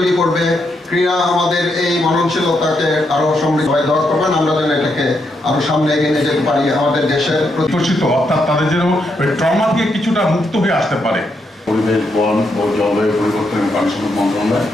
তৈরি করবে। ক্রীড়া আমাদের এই মননশীলতাকে আরও সমৃদ্ধ হয়। দোয়া করবেন আমরা যেন এটাকে আরও সামনে এগিয়ে নিয়ে যেতে পারি আমাদের দেশের প্রতি। বিকশিত অর্থাৎ তাদের যেন ওই ট্রমা থেকে কিছুটা মুক্ত হয়ে আসতে পারে। পরিবেশ বন ও জলবায়ু পরিবর্তন এবং পানি সম্পদ মন্ত্রণালয়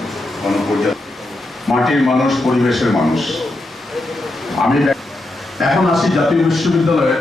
মাটির মানুষ পরিবেশের মানুষ। আমি এখন আসি জাতীয় বিশ্ববিদ্যালয়ে।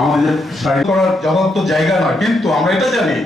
আমাদের শারীরিক করার যথার্থ জায়গা নয় কিন্তু আমরা এটা জানি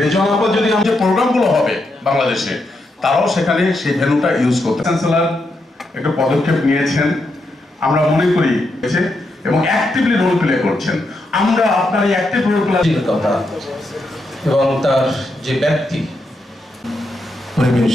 রেজন যদি আমাদের প্রোগ্রামগুলো হবে বাংলাদেশে তারাও সেখানে সেই ভেন্যুটা ইউজ করতে চ্যান্সেলর একটা পদক্ষেপ নিয়েছেন। আমরা মনে করি এবং অ্যাক্টিভলি রোল প্লে করছেন। আমরা আপনার এই অ্যাক্টিভ রোল প্লে কথা এবং তার যে ব্যক্তি পরিবেশ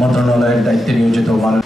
মন্ত্রণালয়ের দায়িত্বে নিয়োজিত মানুষ।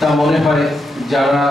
তা মনে হয় যারা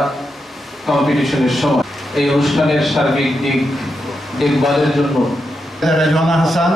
কম্পিটিশনের সময় এই অনুষ্ঠানের সার্বিক দিক দেখভালের জন্য রেজওয়ানা হাসান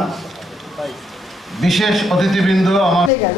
বিশেষ অতিথিবৃন্দ আমার গেল।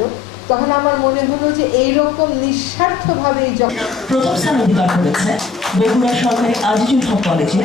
তখন আমার মনে হলো যে এইরকম নিঃস্বার্থভাবে যখন প্রথম স্থান অধিকার করেছে বগুড়া সরকারি আজিজুল হক কলেজে।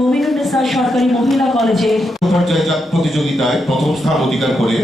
মমিনুন্নেসা সরকারি মহিলা কলেজের পর্যায়ে প্রতিযোগিতায় প্রথম স্থান অধিকার করে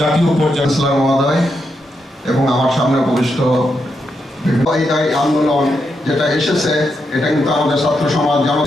জাতীয় পর্যায়ে চ্যান্সেলর মহোদয় এবং আমার সামনে উপবিষ্ট আন্দোলন যেটা এসেছে এটা কিন্তু আমাদের ছাত্র সমাজ জন